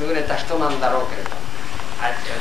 優れた人なんだろうけれど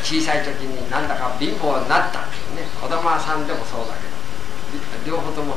小さい時になんだか貧乏になったっていうね子供さんでもそうだけど両方とも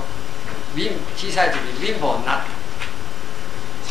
小さい時に貧乏になった。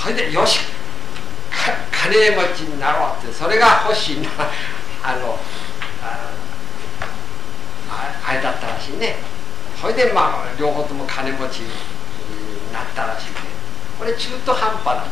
それでよし金持ちになろうってそれが欲しいな あのあれだったらしいね。それでまあ両方とも金持ちになったらしいね。これ中途半端な。の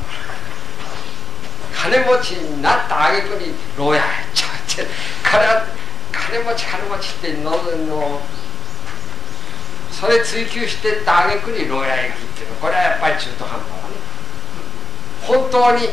金持ちになった挙句に牢屋入っちゃうって彼は金持ち金持ちってののそれ追求してった挙句に牢屋行きっていうの。これはやっぱり中途半端だね。本当に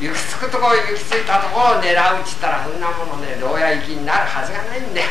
行き着くところ行き着いたところを狙うっつったらそんなものね牢屋行きになるはずがないんだよ。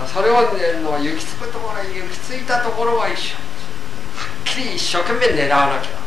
あのそれを、ね、の行き着くところ行き着いたところは一緒。はっきり一生懸命狙わなきゃ。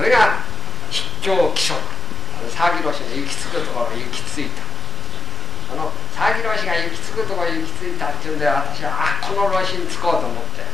それが筆教基礎沢木しの行き着くところ行き着いた。その沢木しが行き着くところ行き着いたっていうんで私はあこの老子に着こうと思って。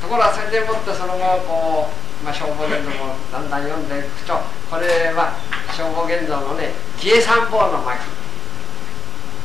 ところがそれでもってその後こう、まあ、消防現像もだんだん読んでいくとこれは消防現像のね「紀恵三宝の巻」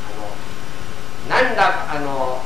あの何らあの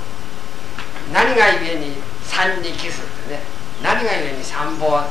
何がゆえに三にキスってね。何がゆえに三宝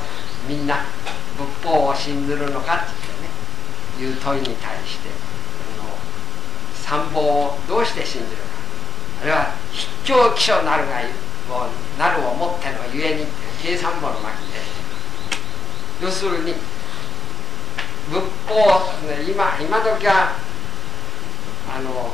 みんな仏法を信ずるのかっていう,、ね、いう問いに対して参謀をどうして信じるか。あれは筆教基礎なるがをなるをもってのゆえに計算法の巻で要するに仏法、今今時はあの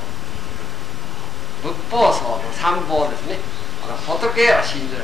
仏法僧の参謀ですね。仏を信ずる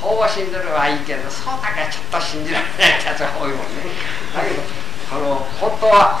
法を信ずるはいいけどそうだけはちょっと信じられないやつが多いもんね。だけどその本当は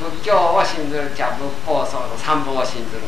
仏教を信ずるっちゃ仏法僧の三宝を信ずる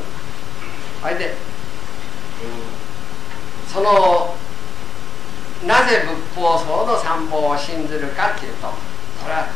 それで、うん、そのなぜ仏法僧の三宝を信ずるかっていうとそれは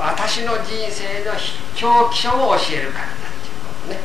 私の人生の必要基礎を教えるからだっていうことね。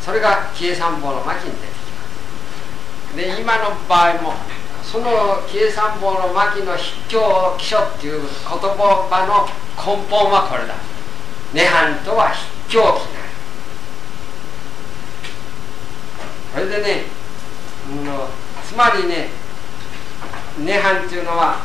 それが紀恵三宝の巻に出てで今の場合もその紀恵三宝の牧の筆教基礎っていう言葉の根本はこれだ。涅槃とは筆教記なこれでね、うん、つまりね涅槃っていうのは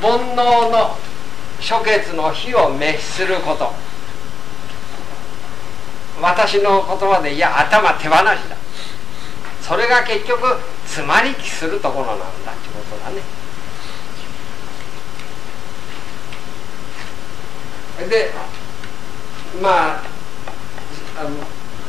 煩悩の諸血の火を滅すること。私の言葉でいや頭手放しだ。それが結局つまりきするところなんだってことだね。でまああの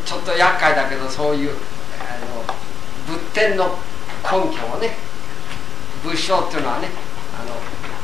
ちょっと厄介だけどそういうあの仏典の根拠をね仏性っていうのはねあの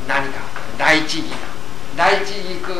何か第一義第一義空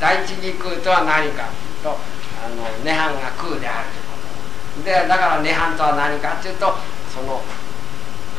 第一義空とは何かとあの涅槃が空であるでだから涅槃とは何かっていうとその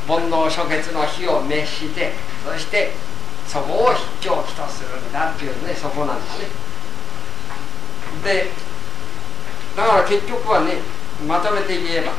煩悩諸血の火を滅してそしてそこを筆教機とするんだっていうねそこなんですねでだから結局はねまとめて言えば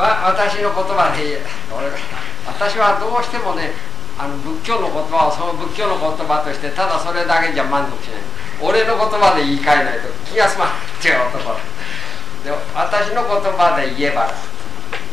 わ私の言葉で私はどうしてもねあの仏教の言葉をその仏教の言葉としてただそれだけじゃ満足しない。俺の言葉で言い換えないと気が済まないっていう男で私の言葉で言えば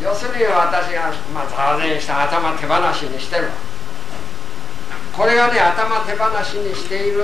要するに私が、まあ、座禅した頭手放しにしてるこれがね頭手放しにしている。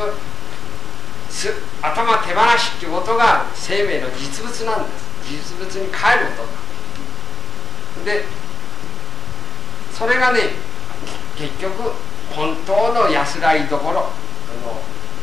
頭手放しっていうことが生命の実物なんです。実物に変えることでそれがね結局本当の安らいどころ。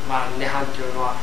まあ、涅槃というのは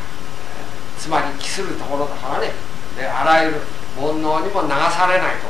つまり帰するところだからね。であらゆる煩悩にも流されないと。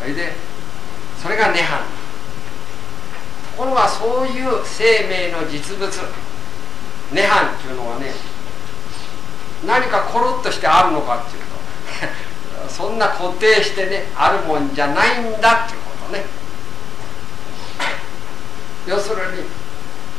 それでそれが涅槃。ところがそういう生命の実物。涅槃っていうのはね何かコロッとしてあるのかっていうと そんな固定してねあるもんじゃないんだっていうことね。要するに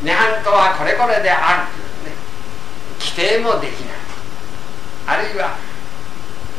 涅槃とはこれこれである。規定もできない。あるいは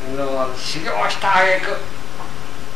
あの修行したあげく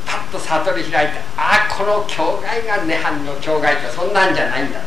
パッと悟り開いてああこの境界が涅槃の境界ってそんなんじゃないんだと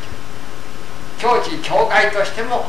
境地境界としても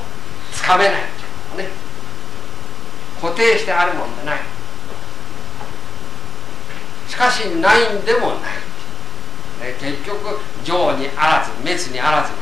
つかめないね。固定してあるもんじゃない。しかしないんでもない、結局情にあらず滅にあらず。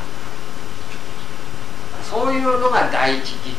そういうのが第一義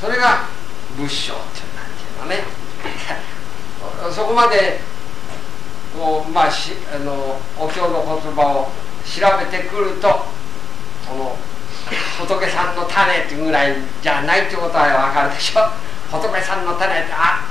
それが仏性っていうのね。そこまでこうまあしあのお経の言葉を調べてくるとこの仏さんの種ってぐらいじゃないってことは分かるでしょ？仏さんの種ってあ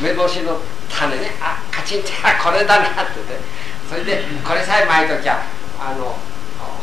梅干しの種ねあカチンってあこれだなって。ねそれでこれさえまいときゃあの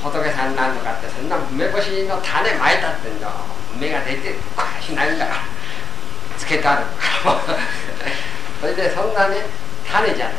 仏さんなんとかってそんな梅干しの種まいたってんだ。芽が出てこれしないんだからつけてある。それでそんなね種じゃない。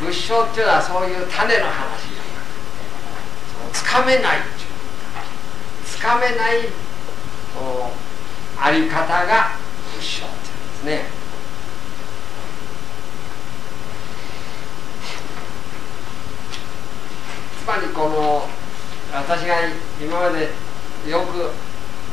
仏性っていうのはそういう種の話つかめないつかめないあり方が仏性っていうんですね。つまりこの私が今までよく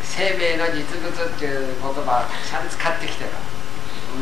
生命の実物っていう言葉をたくさん使ってきてる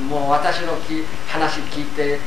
もう私の話聞いて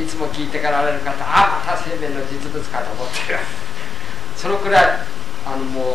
いつも聞いてからられる方ああまた生命の実物かと思ってる。そのくらいあのもう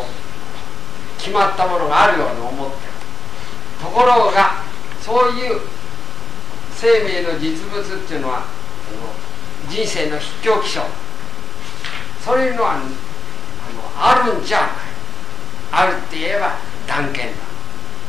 決まったものがあるように思ってる。ところがそういう生命の実物っていうのは人生の筆境気象そういうのはあるんじゃない。あるって言えば断言だ。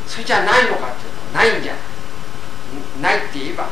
それじゃないのかっていうとないんじゃないないって言えば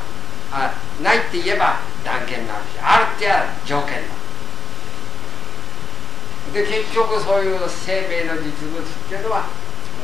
あないって言えば断言になるしあるって言えば条件だ。で結局そういう生命の実物っていうのは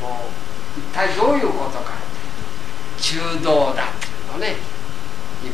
もう一体どういうことか中道だっていうのね今。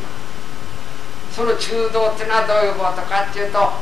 その中道っていうのはどういうことかっていうとあの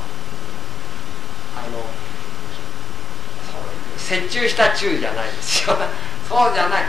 折衷した中じゃないですよ。そうじゃない。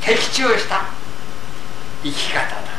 的中した。生き方だ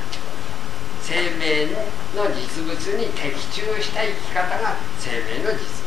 生命の実物に的中した生き方が生命の実物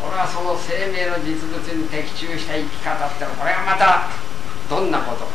これはその生命の実物に的中した生き方ってこれがまたどんなことか。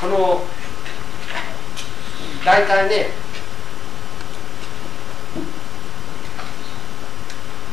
この大体ね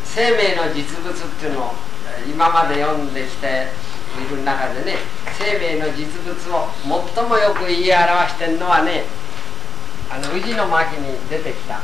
生命の実物っていうのを今まで読んできている中でね生命の実物を最もよく言い表してるのはねあの宇治の巻に出てきた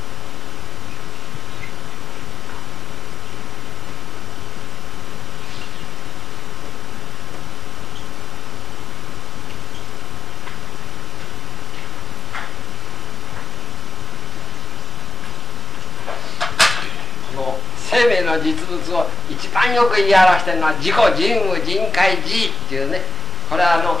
の実物を一番よく言い表してるのは自己人無人海自っていうねこれはあの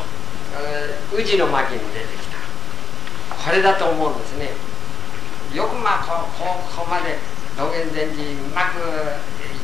宇治の巻に出てきた。これだと思うんですね。よくまあこここまで道元禅師うまくいっ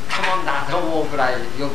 たもんだと思うくらいよくは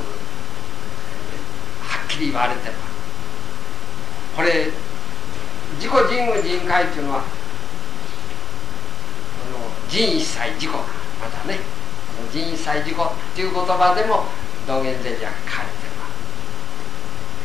っきり言われてるこれ自己人無人海っていうのは人一切自己またね人災事故っていう言葉でも道元禅師は書か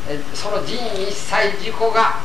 れてるその人一切事故が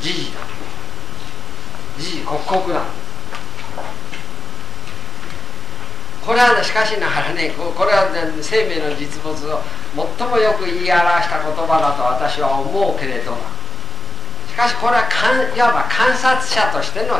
時事だ時事刻々だこれはしかしながらねこれは、ね、生命の実物を最もよく言い表した言葉だと私は思うけれども。しかしこれはいわば観察者としての言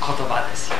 葉ですよ。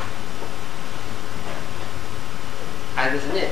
れですね、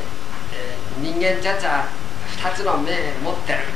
えー、人間たちは2つの目持ってるって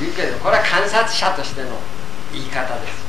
言うけどこれは観察者としての言い方です。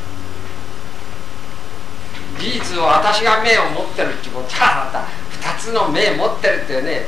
事実を私が目を持ってるってこと。はまた2つの目持ってるってね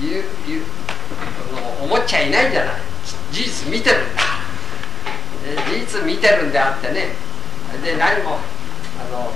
言う言う思っちゃいないんじゃない。事実見てるんだ。事実見てるんであってね。で何もあの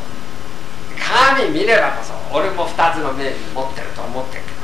鏡見ればこそ俺も2つの目持ってると思ってるけど。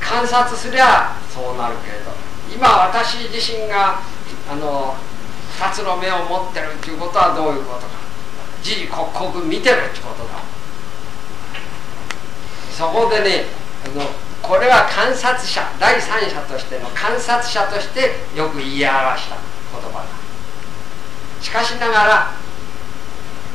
観察すりゃそうなるけれど。今私自身があの2つの目を持ってるっていうことはどういうことか。時々刻々見てるってことだ。そこでねあのこれは観察者第三者としての観察者としてよく言い表した言葉だ。しかしながら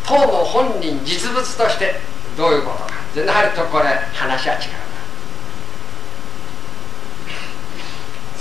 当も本人実物としてどういうことか。でなるとこれ話は違う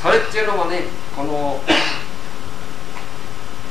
それっていうのもねこの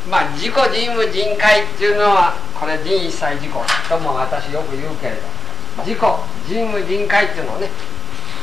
まあ自己人務人海っていうのはこれ人一切自己とも私よく言うけれど自己人務人海っていうのはね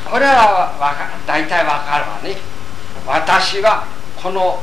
これはわか大体わかるわね。私はこの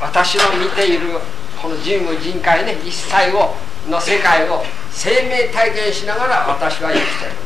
私の見ているこの人務人海ね一切をの世界を生命体験しながら私は生きてるんだ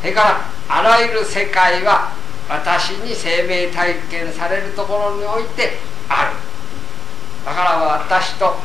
それからあらゆる世界は私に生命体験されるところにおいてある。だから私と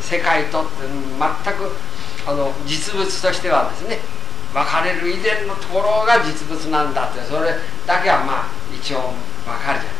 世界と全くあの実物としてはですね分かれる以前のところが実物なんだってそれだけはまあ一応分かるじゃない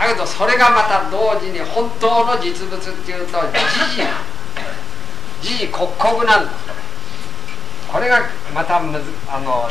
だけどそれがまた同時に本当の実物っていうと時事時事刻々なんだ。これがまたむずあの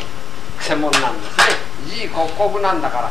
専門なんですね。時事刻々なんだから。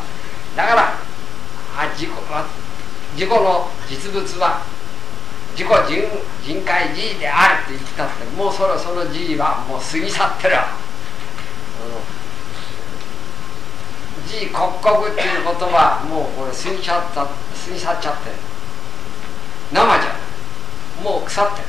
だからあ自己自己の実物は自己人人海事であるって言ったってもうそろその事はもう過ぎ去ってる事刻々っていう言葉もうこれ過ぎちゃった過ぎ去っちゃって。生じゃん。もう腐ってる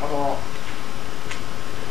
この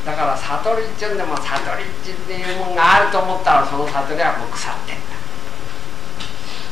だから悟りっていうんでも悟りっていうもんがあると思ったらその悟りはもう腐ってる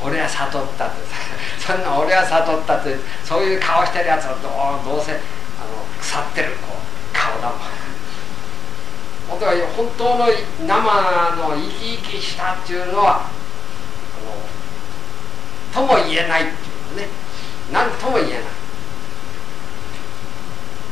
俺は悟ったって。そんな俺は悟ったってそういう顔してるやつはどうどうせあの腐ってる。当は本当の生の生き生きしたっていうのはとも言えないっていうね。何とも言えない。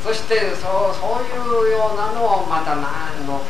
そしてそうそういうようなのをまた何の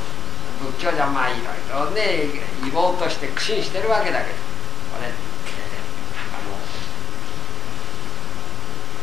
仏教じゃまあいろいろね言おうとして苦心してるわけだけど。これ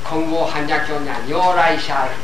金剛般若経には如来者ある。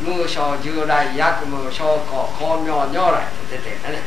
無償従来薬無証拠光明如来って出てるね。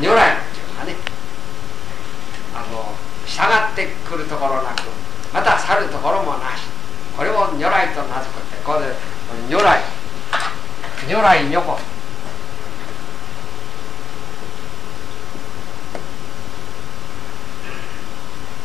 如来っていうのはね。あの従ってくるところなくまた去るところもなし。これを如来と名付くってこれ如来。如来如来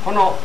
この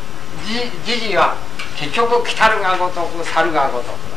時事は結局来たるがごとく去るがごとく。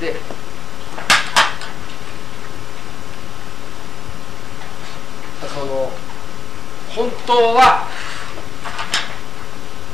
でその本当は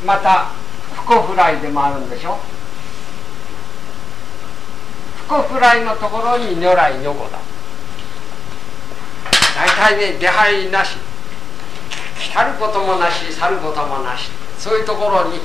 また不幸フライでもあるんでしょ？不幸フライのところに如来如子だ。大体ね出入りなし。来たることもなし去ることもなし。そういうところに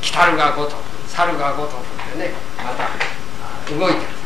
来たるがごとく去るがごとくってねまた動いてる。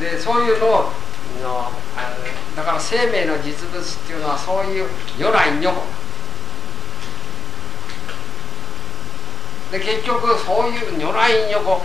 でそういうのをのだから生命の実物っていうのはそういう如来如来で結局そういう如来如来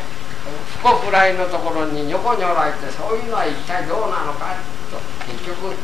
不幸フライのところに如来如来ってそういうのは一体どうなのかと結局、え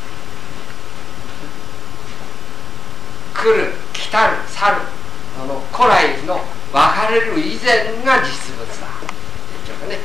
ー来る。来たる去る。あの古来の別れる以前が実物だ。結局ね。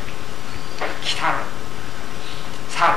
来たる。去る。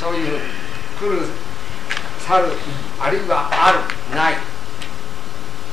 そういう来る去るあるいはあるない。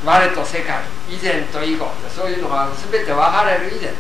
我と世界以前と以後。そういうのが全て別れる以前。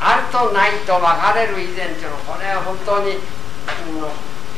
あるとないと別れる以前っていうのはこれは本当に、うん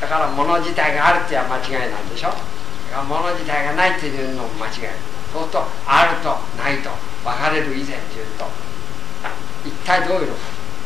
だから物自体があるっていうのは間違いなんでしょ？だから物自体がないっていうのも間違いそうするとあるとないと分かれる以前っていうと一体どういうの？か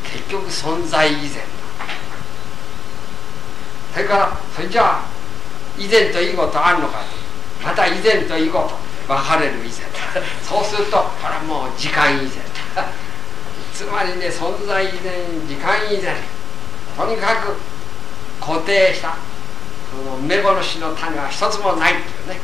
結局存在以前。それからそれじゃあ以前と以後とあるのかまた以前と以後と分かれる以前。そうするとこれはもう時間以前。つまりね存在以前時間以前。とにかく固定した。目殺しの種は一つもないっていうね。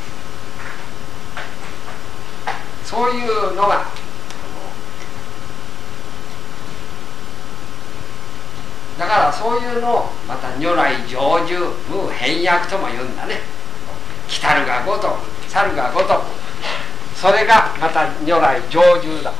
そういうのがだからそういうのをまた如来成就無変訳とも言うんだね。来たるがごとく去るがごとく。それがまた如来成就だ。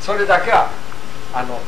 それだけはあの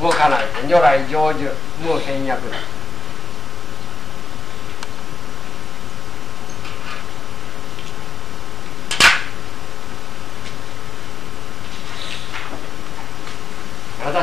動かない如来成就無変訳だ。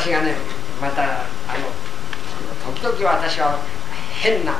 私がねまたあの時々私は変な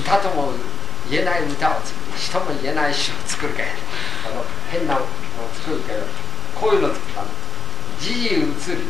歌とも言えない歌を作る人も言えない詩を作るけあの変なのを作るけどこういうの作ったの「時々移る。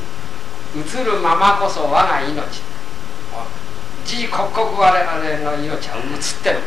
移るままこそ我が命」時刻々我々の命は移ってる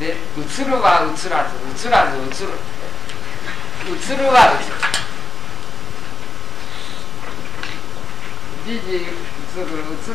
で移るは移らず移らず移る。移るは移る。時移る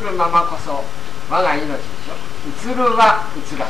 移るままこそ我が命でしょ。移るは移ら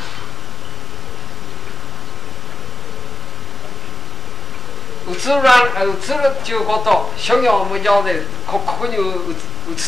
移ら移るっていうこと諸行無常でここに移っ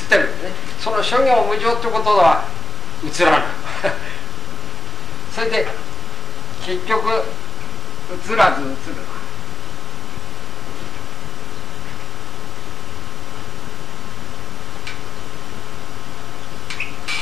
てるね。その諸行無常ってことは移らない それで結局移らず移る。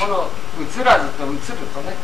この移らずと移るとね。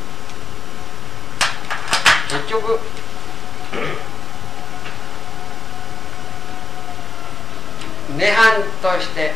結局。涅槃として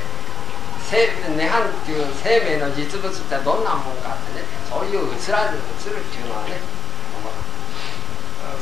涅槃っていう生命の実物ってどんなもんかってね。そういう移らず移るっていうのはね。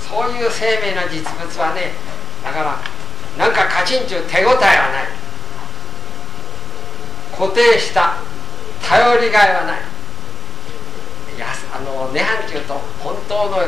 そういう生命の実物はねだからなんかカチンという手応えはない。固定した頼りがいはない。あの涅槃っていうと本当のあ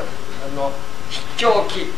の筆境記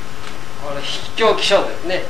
この筆境記書ですね。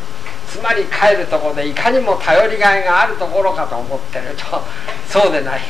つまり帰るところでいかにも頼りがいがあるところかと思ってると そうでない。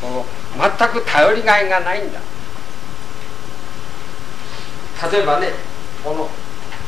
その全く頼りがいがないんだ。例えばねこの、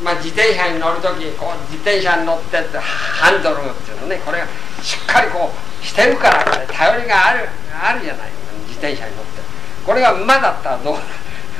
まあ、自転車に乗る時こう自転車に乗ってってハンドルっていうのねこれがしっかりこうしてるから、ね、頼りがあるあるじゃない。自転車に乗って。これが馬だったらどう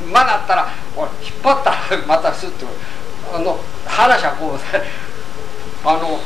馬だったら引っ張ったらまたスッとあの話はこうあの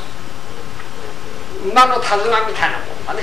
馬の手綱みたいなもんだね。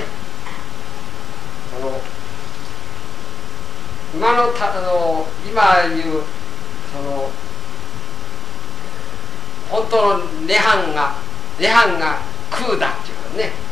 あの馬のたあの今言うその本当の涅槃が涅槃が空だっていうね。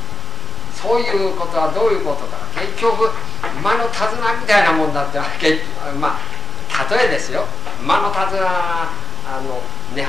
そういうことはどういうことだ結局馬の手綱みたいなもんだって。まあ例えですよ。馬の手綱あの涅槃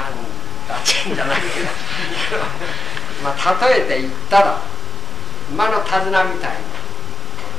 だってんじゃないけど。まあ例えて言ったら馬の手綱みたいに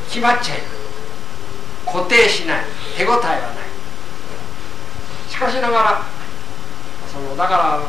決まっちゃいる固定しない。手応えはない。しかしながらそのだから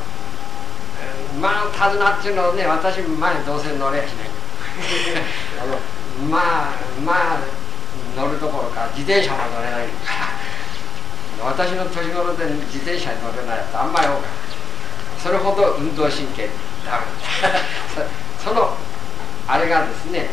馬の手綱っていうのをね私前にどうせ乗れやしないあのまあまあ乗るどころか自転車も乗れないから私の年頃で自転車に乗れないやつあんまり多くないそれほど運動神経ダメそのあれがですね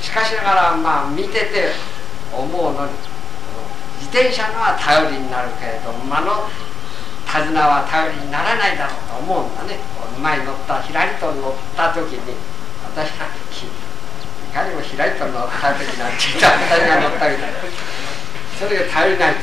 しかしながらまあ見てて思うのに自転車のは頼りになるけれど馬の手綱は頼りにならないだろうと思うんだね。前乗ったひらりと乗った時に私はいかにも開いたのった時なんて言った私が乗ったみたいなそれが頼りない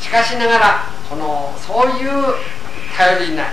しかしながらこのそういう頼りない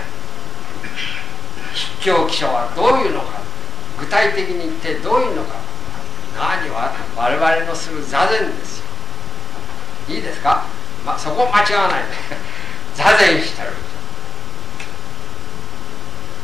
筆教記書はどういうのか具体的に言ってどういうのか何は我々のする座禅ですよ。いいですか、まあ、そこ間違わない。で座禅してる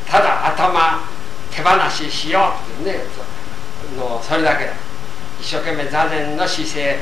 ただ頭手放ししようってねのそれだけだ一生懸命座禅の姿勢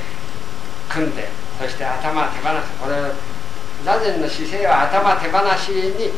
組んでそして頭手放すこれ座禅の姿勢は頭手放しに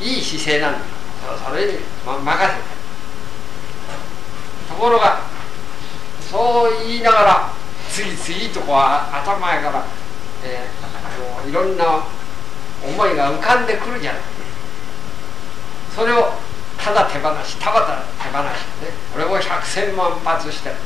いい姿勢なんだ。それに、ま、任せてところがそう言いながら次々とこう頭やから、えー、あのいろんな思いが浮かんでくるじゃない。それをただ手放しただ手放してね。これを百千万発してる。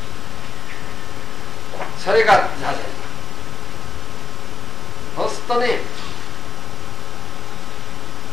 それが座禅そうするとね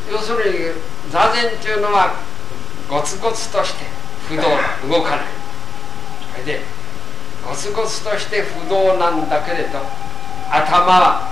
要するに座禅っていうのはゴツゴツとして不動動かない。それでゴツゴツとして不動なんだけれど頭は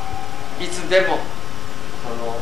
いつでもその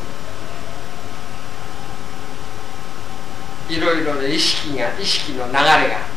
いろいろな意識が意識の流れが。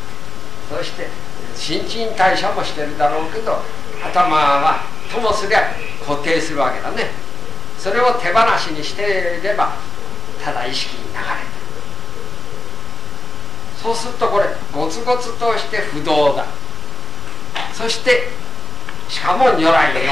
そして新陳代謝もしてるだろうけど頭はともすりゃ固定するわけだね。それを手放しにしていればただ意識に流れてそうするとこれゴツゴツとして不動だ。そしてしかも如来のよう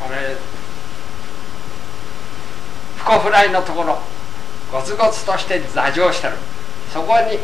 だこれ不古不来のところ。ゴツゴツとして座上してる。そこに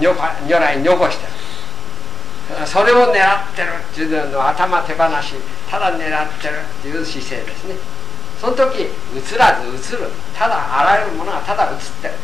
如来に残してる。それを狙ってるっていうのを頭手放しただ狙ってるっていう姿勢ですね。その時映らず映る。ただあらゆるものがただ映ってる。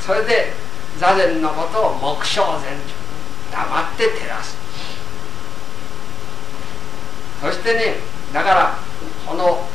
それで座禅のことを木正禅。黙って照らす。そしてねだからこの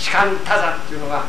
士官多座っていうのが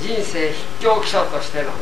人生筆教基礎としての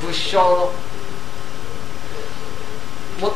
仏性の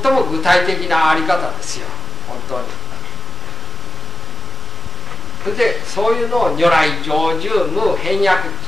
最も具体的なあり方ですよ本当に。それでそういうのを如来成就無変訳って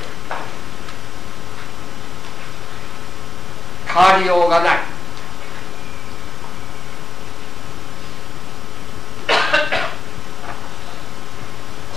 変わりようがない。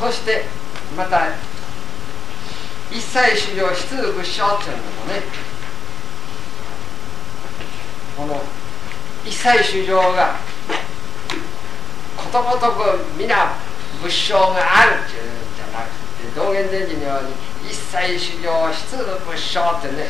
そしてまた一切修行出仏性っていうのもねこの一切修行がことごとく皆仏性があるっていうんじゃなくて道元禅師のように一切修行出仏性ってね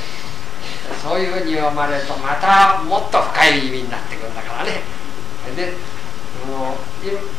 そういうふうに読まれるとまたもっと深い意味になってくるんだからね。でもう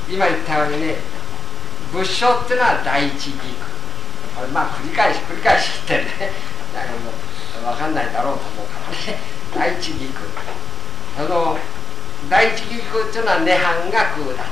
今言ったようにね仏性っていうのは第一義これまあ繰り返し繰り返し言ってね。だからもう分かんないだろうと思うからね。第一義その第一義っていうのは涅槃が空だ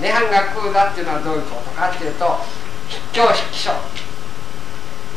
涅槃が空だっていうのはどういうことかっていうと筆教筆書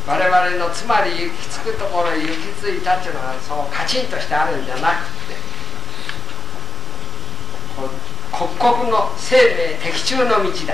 我々のつまり行き着くところに行き着いたっていうのはそうカチンとしてあるんじゃなくて。刻々の生命的中の道だ。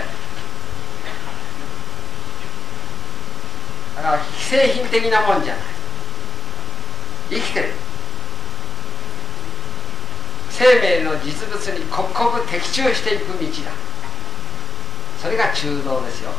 だから既製品的なもんじゃない。生きてる。生命の実物に刻々的中していく道だ。それが中道ですよ。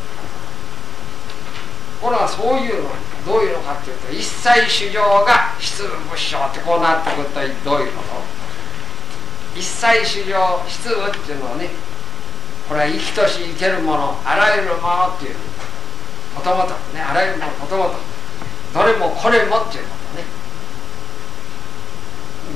これはそういうのどういうのかっていうと一切主情が出仏性ってこうなってくるとどういうこと？一切主情出部っていうのはねこれは生きとし生けるものあらゆるものっていう。こともとねあらゆるものこともとどれもこれもっていうことね。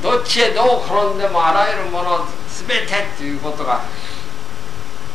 どっちへどう転んでもあらゆるもの全てっていうことが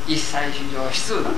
一切主情出だ。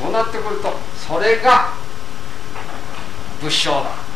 こうなってくるとそれが仏性だ。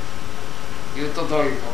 言うとどういうこ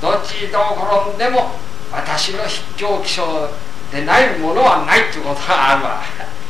とですどっちどう転んでも私の筆境気象でないものはないっていうことがあるわ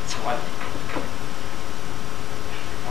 そこに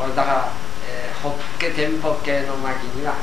これだから、えー、法華天法系の巻には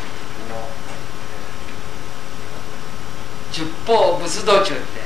十方仏道中って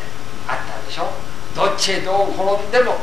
あったでしょ？どっちへどう転んでも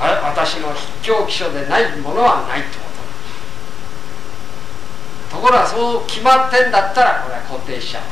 私の筆境気象でないものはないってこと。ところがそう決まってんだったらこれは固定しちゃう。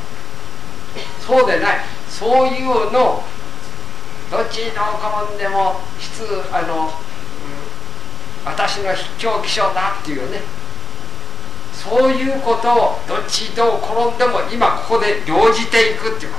そうでない。そういうのどっちに転んでも質あの、私の筆境気象だっていうね。そういうことをどっちどう転んでも今ここで領じていくっていうこ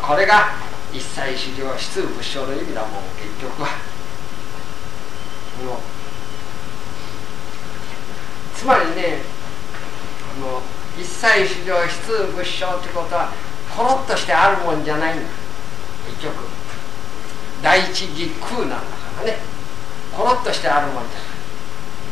とこれが一切修行質仏性の意味だもん結局は。つまりねあの一切修行質仏性ってことはコロッとしてあるもんじゃないんだ。結局。第一義空なんだからね。コロッとしてあるもんじゃない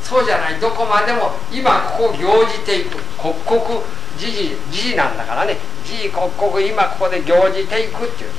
そうじゃない。どこまでも今ここ行じていく刻々時事時事なんだからね。時事刻々今ここで行じていくっていう。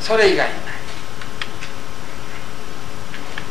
それ以外ない。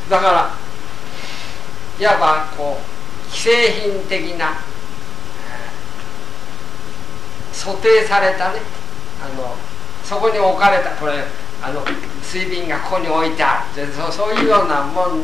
だからいわばこう既製品的な想定されたね。あのそこに置かれたこれあの水瓶がここに置いてある。そそういうようなもん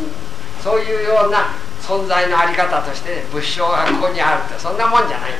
そういうような存在のあり方として、ね仏性がここにあるってそんなもんじゃない。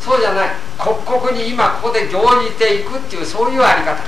そうじゃない。刻々に今ここで行じていくっていうそういうあり方。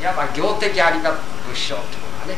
いわば行的あり方。仏性っていうのはね。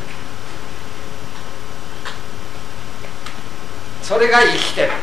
それが生きてる。だ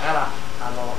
からあの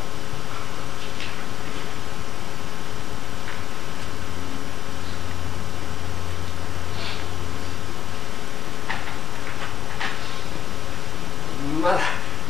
まだ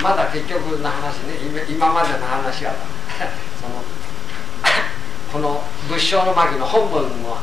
まだ結局の話ね。今までの話は そのこの仏性の巻の本文を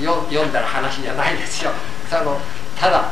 読んだら話じゃないですよ。そのただ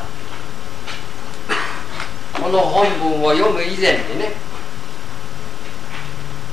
この本文を読む以前にね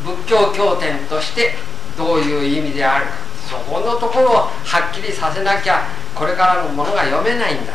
仏教経典としてどういう意味であるか。そこのところをはっきりさせなきゃこれからのものが読めないんだ。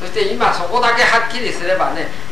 そして今そこだけはっきりすればね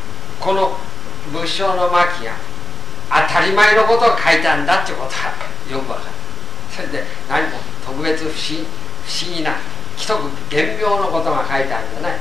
この仏性の巻が当たり前のことを書いたんだっていうことがよくわかる。それで何も特別不思不思議な規則厳妙のことが書いてあるんじゃない。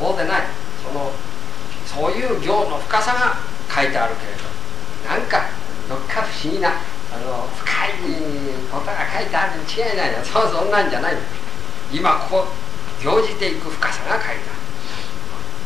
そうでない。そのそういう行の深さが書いてあるけれどなんかどっか不思議なあの深いことが書いてあるに違いないよそうそんなんじゃない。今ここ行じていく深さが書いてある。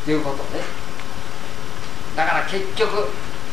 ということねだから結局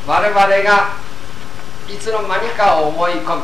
我々がいつの間にか思い込み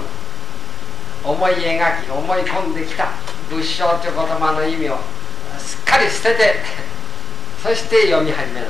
思い描き思い込んできた仏性という言葉の意味をすっかり捨てて そして読み始めな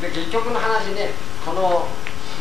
で結局の話ねこの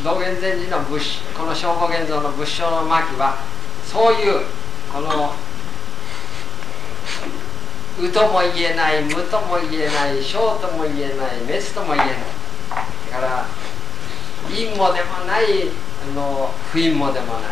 道元禅師の仏この正法現像の仏性の巻はそういうこのうとも言えない無とも言えない小とも言えない滅とも言えない。だから陰もでもないあの不陰もでもない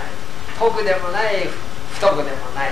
徳でもない不徳でもない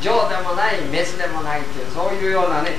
情でもない滅でもないというそういうようなね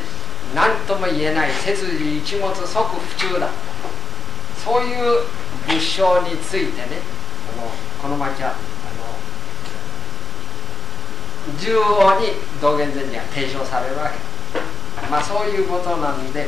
何とも言えない切理一物即不中だ。そういう物証についてねあのこの町は縦横に道元禅師が提唱されるわけ。まあそういうことなんで、うん、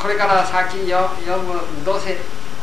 これから先読むどうせ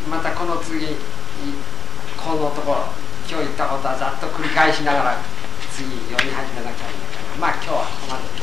またこの次このところ今日言ったことはざっと繰り返しながら次読み始めなきゃいけないから。まあ今日はここまで。